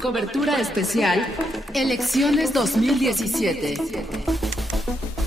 Cobertura especial Elecciones 2017.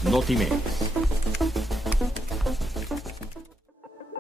Notimex.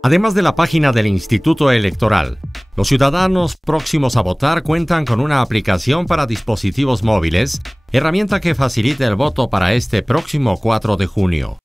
Además de la página del Instituto Electoral, los ciudadanos próximos a votar cuentan con una aplicación para dispositivos móviles, herramienta que facilita el voto para este próximo 4 de junio.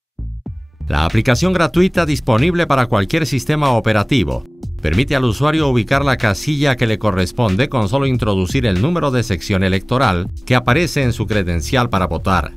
La aplicación gratuita disponible para cualquier sistema operativo permite al usuario ubicar la casilla que le corresponde con solo introducir el número de sección electoral que aparece en su credencial para votar.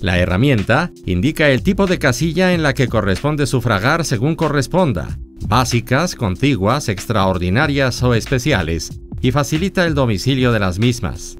La herramienta indica el tipo de casilla en la que corresponde sufragar según corresponda, básicas, contiguas, extraordinarias o especiales, y facilita el domicilio de las mismas.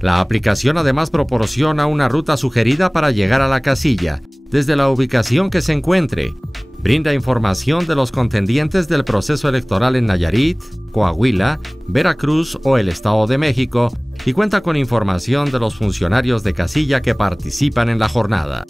La aplicación además proporciona una ruta sugerida para llegar a la casilla, desde la ubicación que se encuentre, Brinda información de los contendientes del proceso electoral en Nayarit, Coahuila, Veracruz o el Estado de México y cuenta con información de los funcionarios de casilla que participan en la jornada.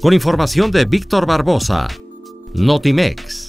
Con información de Víctor Barbosa, Notimex.